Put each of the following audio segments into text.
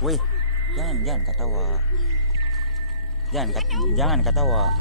Wih, jangan jangan ketawa. Jangan kat, jangan ketawa.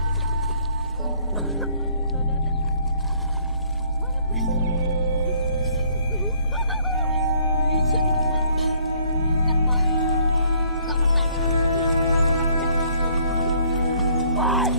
Wah,